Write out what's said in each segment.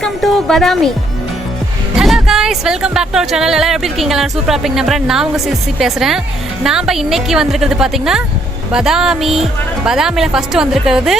Welcome to Badami hello guys welcome back to our channel எல்லாம் எப்படி இருக்கீங்க? நான் சூப்பராக இருப்பீங்க நம்புறேன். நான் உங்கள் சிசி பேசுகிறேன் நாம் இன்னைக்கு வந்திருக்கிறது பார்த்தீங்கன்னா பதாமி பதாமியில் ஃபஸ்ட்டு வந்திருக்கிறது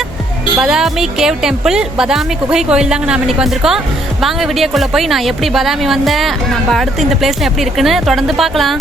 பதாமி கேவ் டெம்பிள் பதாமி குகை கோயில் தாங்க நாம் இன்னைக்கு வந்திருக்கோம். வாங்க வீடியோக்குள்ளே போய் நான் எப்படி பதாமி வந்தேன் நம்ம அடுத்து இந்த பிளேஸில் எப்படி இருக்குன்னு தொடர்ந்து பார்க்கலாம்.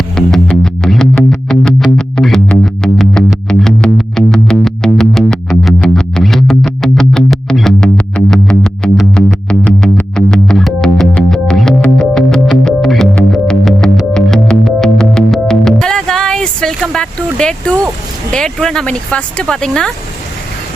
நம்ம இன்னைக்கு ஃபஸ்ட்டு பார்த்தீங்கன்னா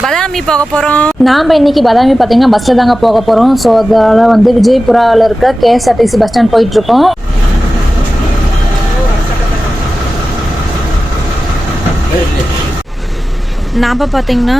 பதாமி போக போகிறோம் நாம் இன்னைக்கு பதாமி பார்த்தீங்கன்னா பஸ்ஸில் தாங்க போக போகிறோம் ஸோ அதனால் வந்து விஜயபுராவில் இருக்க கேஎஸ்ஆர்டிசி பஸ் ஸ்டாண்ட் போயிட்டுருக்கோம். நாம் பார்த்தீங்கன்னா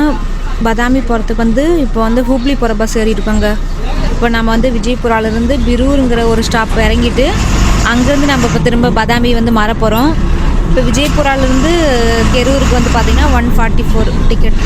பதாமி போகிறதுக்கு வந்து இப்போ வந்து ஹூப்ளி போகிற பஸ் ஏறி இருக்காங்க இப்போ நம்ம வந்து விஜயபுராலேருந்து பிரூருங்கிற ஒரு ஸ்டாப் இறங்கிட்டு அங்கேருந்து நம்ம இப்போ திரும்ப பதாமி வந்து மாற போகிறோம் இப்போ விஜயபுராலேருந்து கெரூருக்கு வந்து பார்த்தீங்கன்னா ஒன் ஃபார்ட்டி ஃபோர் டிக்கெட்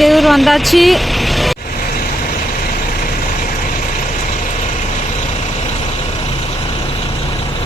நாம் வந்தாச்சு.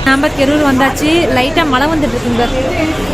நம்ம கெரூர் வந்தாச்சு. லைட்டாக மழை வந்துட்டு இருக்குங்க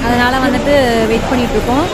அதனால் வந்துட்டு வெயிட் பண்ணிட்டு இருக்கோம்.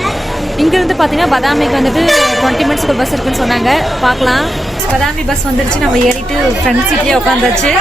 இங்கேருந்து பார்த்தீங்கன்னா பதாமிக்கு வந்துட்டு டுவெண்ட்டி மினிட்ஸ்க்கு ஒரு பஸ் இருக்குன்னு சொன்னாங்க. பார்க்கலாம். பதாமி பஸ் வந்துருச்சு. நம்ம ஏறிட்டு ஃப்ரண்ட் சீட்லேயே உட்காந்தாச்சு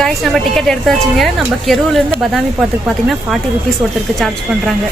காய்ஸ் நம்ம டிக்கெட் எடுத்தாச்சுங்க. நம்ம கெரூர்லேருந்து பதாமி போகிறதுக்கு பார்த்தீங்கன்னா ஃபார்ட்டி ருபீஸ் ஒருத்தருக்கு சார்ஜ் பண்ணுறாங்க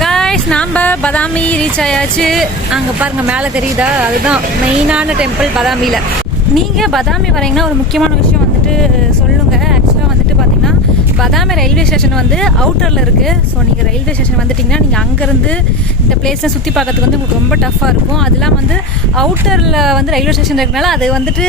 காய்ஸ் நாம் பதாமி ரீச் ஆயாச்சு. அங்கே பாருங்க மேலே தெரியுதா? அதுதான் மெயினான டெம்பிள் பதாமியில் நீங்கள் பதாமி வரீங்கன்னா ஒரு முக்கியமான விஷயம் வந்துட்டு சொல்லுங்கள் ஆக்சுவலாக வந்துட்டு பார்த்தீங்கன்னா பதாமி ரயில்வே ஸ்டேஷன் வந்து அவுட்டரில் இருக்குது ஸோ நீங்கள் ரயில்வே ஸ்டேஷன் வந்துட்டிங்கன்னா நீங்கள் அங்கேருந்து இந்த பிளேஸை சுற்றி பார்க்கறதுக்கு வந்து உங்களுக்கு ரொம்ப டஃப்பாக இருக்கும். அதெல்லாம் வந்து அவுட்டரில் வந்து ரயில்வே ஸ்டேஷன் இருக்கனால அது வந்துட்டு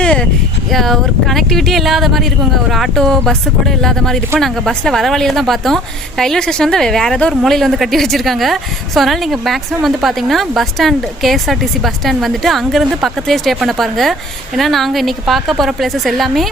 ஒரு கனெக்டிவிட்டியே இல்லாத மாதிரி இருக்குங்க. ஒரு ஆட்டோ பஸ்ஸு கூட இல்லாத மாதிரி இருக்கும். நாங்கள் பஸ்ஸில் வர வழியில் தான் பார்த்தோம். ரயில்வே ஸ்டேஷன் வந்து வேறு ஏதோ ஒரு மூலையில் வந்து கட்டி வச்சுருக்காங்க. ஸோ அதனால் நீங்கள் மேக்ஸிமம் வந்து பார்த்தீங்கன்னா bus stand KSRTC bus stand வந்துட்டு அங்கேருந்து பக்கத்துலேயே ஸ்டே பண்ண பாருங்கள் ஏன்னா நாங்கள் இன்றைக்கி பார்க்க போகிற பிளேசஸ் எல்லாமே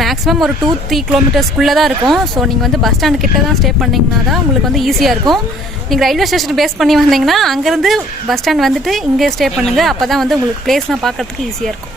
மேக்ஸிமம் ஒரு டூ த்ரீ கிலோமீட்டர்ஸ்க்குள்ளே தான் இருக்கும். ஸோ நீங்கள் வந்து பஸ் ஸ்டாண்ட் கிட்ட தான் ஸ்டே பண்ணிங்கன்னா தான் உங்களுக்கு வந்து ஈஸியாக இருக்கும். நீங்கள் ரயில்வே ஸ்டேஷன் பேஸ் பண்ணி வந்தீங்கன்னா அங்கேருந்து பஸ் ஸ்டாண்ட் வந்துட்டு இங்கே ஸ்டே பண்ணுங்கள் அப்போ தான் வந்து உங்களுக்கு பிளேஸ்லாம் பார்க்கறதுக்கு ஈஸியாக இருக்கும்.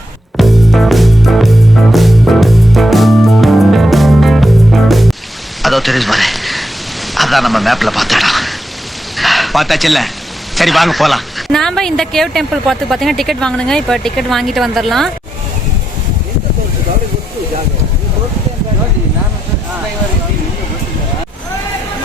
அதோ தெரியுது பாரு. அதான் நம்ம மேப்ல பார்த்த இடம். பார்த்தாச்சுல்ல சரி வாங்க போலாம். நாம் இந்த கேவ் டெம்பிள் பார்த்து பார்த்தீங்கன்னா டிக்கெட் வாங்கணுங்க இப்போ டிக்கெட் வாங்கிட்டு வந்துடலாம்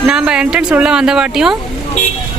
நாம் என்ட்ரன்ஸ் உள்ளே வந்த வாட்டியும்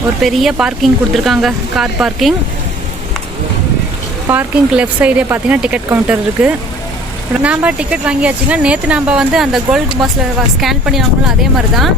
ஒரு பெரிய பார்க்கிங் கொடுத்துருக்காங்க. கார் பார்க்கிங் பார்க்கிங் லெஃப்ட் சைடே பார்த்தீங்கன்னா டிக்கெட் கவுண்டர் இருக்குது நாம் டிக்கெட் வாங்கியாச்சுங்க. நேற்று நம்ம வந்து அந்த கோல்டு பஸ்ஸில் ஸ்கேன் பண்ணி வாங்கணும் அதே மாதிரி தான்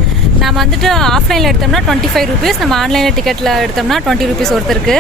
நம்ம வந்துட்டு ஆஃப்லைனில் எடுத்தோம்னா டுவெண்ட்டி ஃபைவ் ருபீஸ் நம்ம ஆன்லைனில் டிக்கெட்டில் எடுத்தோம்னா டுவெண்ட்டி ருபீஸ் ஒருத்தருக்கு.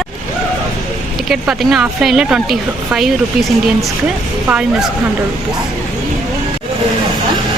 டிக்கெட் பார்த்தீங்கன்னா ஆஃப்லைனில் டுவெண்ட்டி ஃபைவ் ருபீஸ் இந்தியன்ஸ்க்கு ஃபாரினர்ஸ்க்கு hundred rupees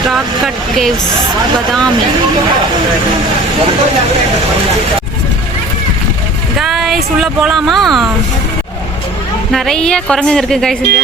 rock cut caves Badami guys உள்ளே போகலாமா நிறைய குரங்குங்க இருக்குது கைஸ் இங்கே.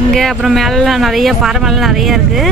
இங்கே அப்புறம் மேலெலாம் நிறைய பாறை மேலாம் நிறைய இருக்குது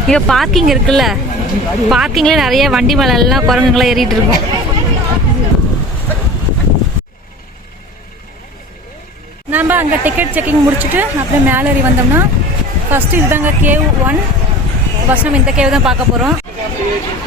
இங்கே பார்க்கிங் இருக்குல்ல? பார்க்கிங்லேயே நிறைய வண்டி மேலே எல்லாம் குரங்குங்களாம் ஏறிட்டு இருக்கும். நம்ம அங்கே டிக்கெட் செக்கிங் முடிச்சுட்டு அப்படியே மேலே ஏறி வந்தோம்னா ஃபஸ்ட்டு இதுதாங்க கேவ் ஒன் ஃபஸ்ட் நம்ம இந்த கேவ் தான் பார்க்க போகிறோம்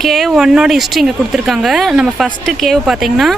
கேவ் ஒன்னோட ஹிஸ்ட்ரி இங்கே கொடுத்துருக்காங்க. நம்ம ஃபஸ்ட்டு கேவ் பார்த்தீங்கன்னா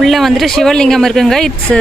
உள்ளே வந்துட்டு சிவலிங்கம் இருக்குங்க. It's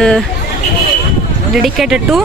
dedicated to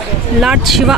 lord Shiva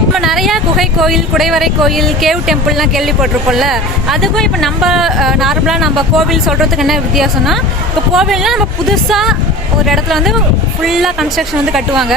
நம்ம நிறையா குகை கோயில் குடைவரை கோயில் கேவ் டெம்பிள்லாம் கேள்விப்பட்டிருப்போம்ல. அதுக்கும் இப்போ நம்ம uh, நார்மலாக நம்ம கோவில் சொல்கிறதுக்கு என்ன வித்தியாசம்னா இப்போ கோவில்னால் நம்ம புதுசாக ஒரு இடத்துல வந்து ஃபுல்லாக கன்ஸ்ட்ரக்ஷன் வந்து கட்டுவாங்க.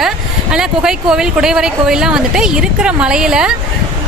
ஆனால் குகை கோவில் குடைவரை கோவில்லாம் வந்துட்டு இருக்கிற மலையில்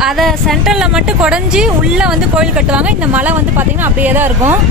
அதை சென்ட்ரலில் மட்டும் குடஞ்சி உள்ளே வந்து கோவில் கட்டுவாங்க. இந்த மலை வந்து பார்த்திங்கன்னா அப்படியே தான் இருக்கும்.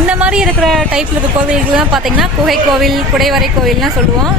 இந்த மாதிரி இருக்கிற டைப்பில் இருக்க கோவில்கள்லாம் பார்த்திங்கன்னா குகை கோவில் குடைவரை கோவில்லாம் சொல்லுவோம்.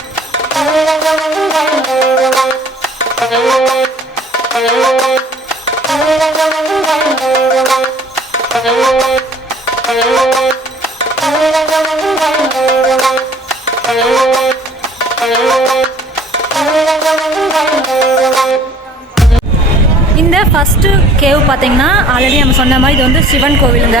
இந்த ஃபஸ்ட்டு கேவ் பார்த்தீங்கன்னா ஆல்ரெடி நம்ம சொன்ன மாதிரி இது வந்து சிவன் கோவிலுங்க.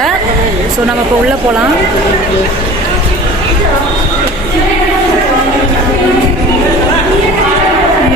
ஸோ நம்ம இப்போ உள்ளே போகலாம்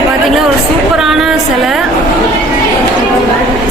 பார்த்தீங்கன்னா ஒரு சூப்பரான சிலை.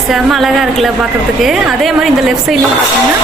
செம்ம அழகாக இருக்குல்ல பார்க்குறதுக்கு. அதே மாதிரி இந்த லெஃப்ட் சைட்லேயும் பார்த்தீங்கன்னா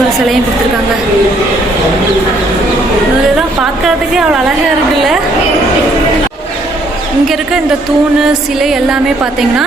ஒரு சிலையும் கொடுத்துருக்காங்க. இதெல்லாம் பார்க்கறதுக்கே அவ்வளோ அழகாக இருக்குல்ல? இங்கே இருக்க இந்த தூண் சிலை எல்லாமே பார்த்தீங்கன்னா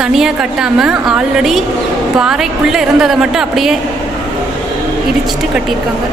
தனியாக கட்டாமல் ஆல்ரெடி பாறைக்குள்ளே இருந்ததை மட்டும் அப்படியே இடிச்சிட்டு கட்டியிருக்காங்க.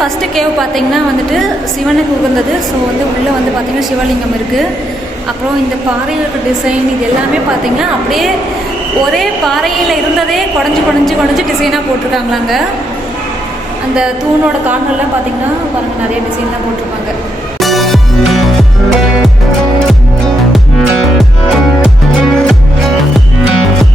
ஃபஸ்ட்டு கேவ் பார்த்தீங்கன்னா வந்துட்டு சிவனுக்கு உகந்தது. ஸோ வந்து உள்ளே வந்து பார்த்தீங்கன்னா சிவலிங்கம் இருக்குது அப்புறம் இந்த பாறையில் இருக்க டிசைன் இது எல்லாமே பார்த்தீங்கன்னா அப்படியே ஒரே பாறையில் இருந்ததே குடஞ்சி குடஞ்சி குடஞ்சி டிசைனாக போட்டிருக்காங்களாங்க. அந்த தூணோட கார்னர்லாம் பார்த்தீங்கன்னா பாருங்கள் நிறைய டிசைன்லாம் போட்டிருப்பாங்க.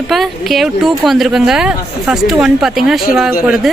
இப்போ கேவ் டூக்கு வந்திருக்கோங்க. ஃபஸ்ட்டு ஒன் பார்த்தீங்கன்னா சிவாவுக்கு போடுது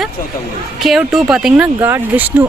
கேவ் டூ பார்த்தீங்கன்னா god Vishnu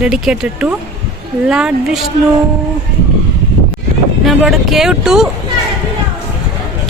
dedicated to lord Vishnu நம்மளோட கேவ் டூ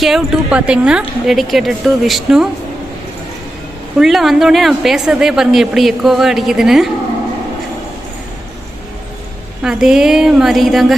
கேவ் டூ பார்த்தீங்கன்னா டெடிகேட்டட் டு விஷ்ணு உள்ளே வந்தோடனே நான் பேசுகிறதே பாருங்கள் எப்படி எக்கோவாக அடிக்குதுன்னு. அதே மாதிரி தாங்க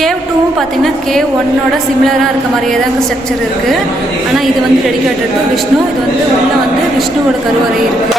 கேவ் டூவும் பார்த்தீங்கன்னா கேவ் ஒன்னோட சிமிலராக இருக்க மாதிரியே தாங்க ஸ்ட்ரக்சர் இருக்குது ஆனால் இது வந்து டெடிகேட்டட் டு விஷ்ணு இது வந்து உள்ளே வந்து விஷ்ணுவோட கருவறை இருக்குது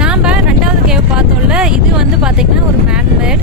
நாம் ரெண்டாவது கேவ் பார்த்தோம்ல இது வந்து பார்த்திங்கன்னா ஒரு மேன்மேட்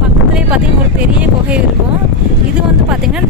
பக்கத்துலேயே பார்த்தீங்கன்னா ஒரு பெரிய குகை இருக்கும் இது வந்து பார்த்திங்கன்னா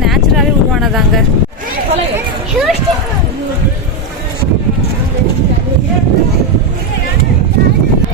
நேச்சுரலாகவே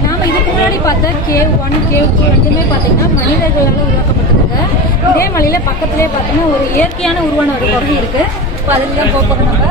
நாம் இதுக்கு முன்னாடி பார்த்த கேவ் ஒன் கேவ் டூ ரெண்டுமே பார்த்தீங்கன்னா மனிதர்களால் உருவாக்கப்பட்டதுங்க. இதே மலையில் பக்கத்துலேயே பார்த்தீங்கன்னா ஒரு இயற்கையான உருவான ஒரு குகை இருக்குது இப்போ அதுக்கு தான் போக போகிறோம் நம்ம.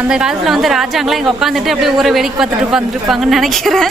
அந்த காலத்துல வந்து ராஜாங்களாம் இங்க உட்காந்துட்டு அப்படியே ஊரை வேடிக்கை பார்த்துட்டு உட்காந்துருப்பாங்கன்னு நினைக்கிறேன்.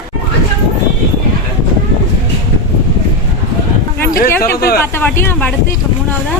ரெண்டு கேவ் டெம்பிள் பார்த்த வாட்டி நம்ம அடுத்து இப்போ மூணாவதா?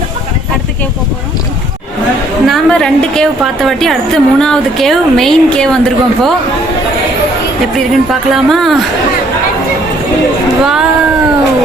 அடுத்த கேவ் போக போகிறோம் நாம் ரெண்டு கேவ் பார்த்த வாட்டி அடுத்து மூணாவது கேவ் மெயின் கேவ் வந்திருக்கோம் இப்போ. எப்படி இருக்குன்னு பார்க்கலாமா? வாவ்.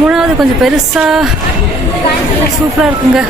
மூணாவது கொஞ்சம் பெருசாக சூப்பராக இருக்குங்க.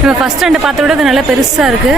நம்ம ஃபஸ்ட் ரெண்டு பார்த்த விட அது நல்லா பெருசாக இருக்குது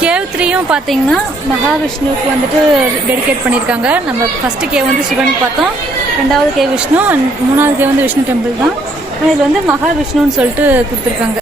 கேவ் த்ரீயும் பார்த்தீங்கன்னா மகாவிஷ்ணுவுக்கு வந்துட்டு டெடிகேட் பண்ணியிருக்காங்க. நம்ம ஃபஸ்ட்டு கேவ் வந்து சிவனுக்கு பார்த்தோம். ரெண்டாவது கேவ் விஷ்ணு அண்ட் மூணாவது கேவ் வந்து விஷ்ணு டெம்பிள் தான். இதில் வந்து மகாவிஷ்ணுன்னு சொல்லிட்டு கொடுத்துருக்காங்க.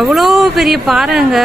எவ்வளோ பெரிய பாறைங்க.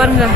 பாருங்க.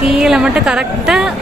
கீழே மட்டும் கரெக்டாக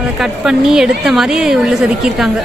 அதை கட் பண்ணி எடுத்த மாதிரி உள்ள செதுக்கியிருக்காங்க.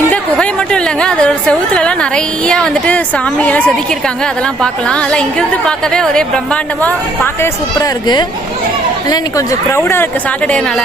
இந்த குகை மட்டும் இல்லைங்க அது ஒரு செவுத்துலலாம் நிறைய வந்துட்டு சாமியெல்லாம் செதுக்கியிருக்காங்க. அதெல்லாம் பார்க்கலாம். அதெல்லாம் இங்கேருந்து பார்க்கவே ஒரே பிரம்மாண்டமாக பார்க்கவே சூப்பராக இருக்குது ஆனால் இன்னைக்கு கொஞ்சம் க்ரௌடாக இருக்குது சாட்டர்டேனால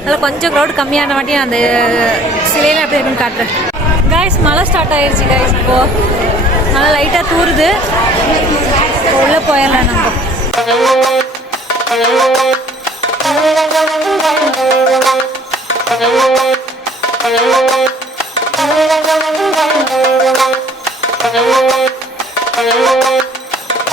அதனால் கொஞ்சம் க்ரௌட் கம்மியான வாட்டி அந்த சிலையில எப்படி இருக்குன்னு காட்டுறேன். கைஸ் மழை ஸ்டார்ட் ஆயிடுச்சு கைஸ் இப்போது நல்லா லைட்டாக தூருது. உள்ளே போயிடலாம் நம்ம.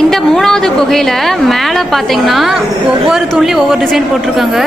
இந்த மூணாவது குகையில் மேலே பார்த்தீங்கன்னா ஒவ்வொரு தூண்லையும் ஒவ்வொரு டிசைன் போட்டிருக்காங்க.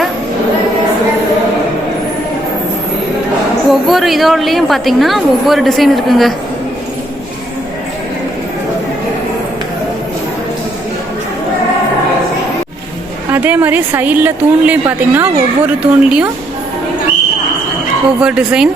ஒவ்வொரு இதோடலையும் பார்த்தீங்கன்னா ஒவ்வொரு டிசைன் இருக்குங்க. அதே மாதிரி சைடில் தூண்லேயும் பார்த்தீங்கன்னா ஒவ்வொரு தூண்லேயும் ஒவ்வொரு டிசைன்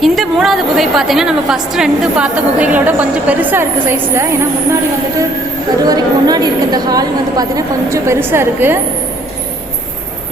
இந்த மூணாவது புகை பார்த்தீங்கன்னா நம்ம ஃபர்ஸ்ட் ரெண்டு பார்த்த புகைகளோட கொஞ்சம் பெருசாக இருக்குது சைஸில் ஏன்னா முன்னாடி வந்துட்டு கருவறைக்கு முன்னாடி இருக்க இந்த ஹால் வந்து பார்த்தீங்கன்னா கொஞ்சம் பெருசாக இருக்குது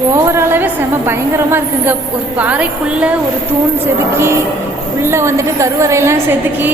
ஓவராலாகவே செம பயங்கரமாக இருக்குங்க. ஒரு பாறைக்குள்ளே ஒரு தூண் செதுக்கி உள்ளே வந்துட்டு கருவறையெல்லாம் செதுக்கி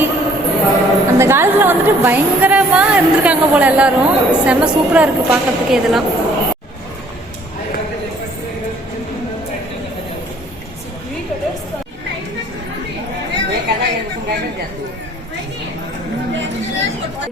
அந்த காலத்தில் வந்துட்டு பயங்கரமாக இருந்திருக்காங்க போல் எல்லாரும். செம சூப்பராக இருக்குது பார்க்கறதுக்கே இதெல்லாம்.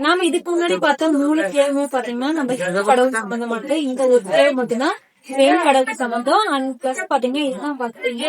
நாம இதுக்கு முன்னாடி பார்த்த மூணு கேள்வி பாத்தீங்கன்னா நம்ம ஹிந்து கடவுள் சம்பந்தமாட்டு இந்த ஒரு கேள்வி மட்டும்தான் வேறு கடவுளுக்கு சம்பந்தம். அண்ட் பிளஸ் பாத்தீங்கன்னா இதுதான் பாத்தீங்க.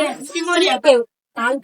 நாலு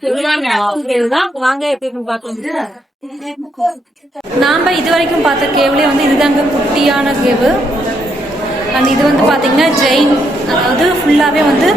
கேவ் தான். வாங்க எப்படி பார்க்கலாம். நாம இது வரைக்கும் பார்த்த கேவ்லயே வந்து இதுதாங்க குட்டியான கேவு. அண்ட் இது வந்து பார்த்தீங்கன்னா ஜெயின். அதாவது ஃபுல்லாகவே வந்து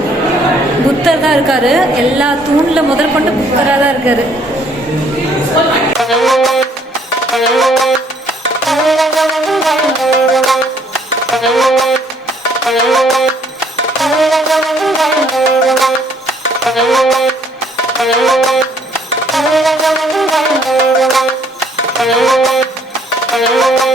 புத்தர் தான் இருக்காரு. எல்லா தூணில் முதல் கொண்டு புத்தராக தான் இருக்காரு.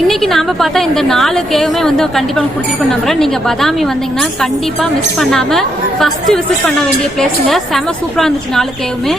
இன்னைக்கு நாம பார்த்தா இந்த நாலு கேவுமே வந்து கண்டிப்பா உங்களுக்கு பிடிச்சிருக்கும் நம்புறேன். நீங்க பதாமி வந்தீங்கன்னா கண்டிப்பா மிஸ் பண்ணாம ஃபர்ஸ்ட் விசிட் பண்ண வேண்டிய பிளேஸ்ல செம சூப்பரா இருந்துச்சு நாலு கேவுமே.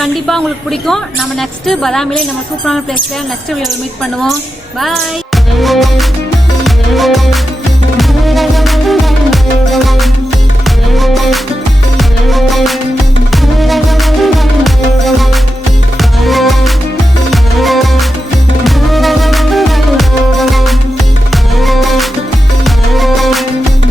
கண்டிப்பா உங்களுக்கு பிடிக்கும். நம்ம நெக்ஸ்ட் பதாமிலே நம்ம சூப்பரான பிளேஸ்ல நெக்ஸ்ட் மீட் பண்ணுவோம். பாய்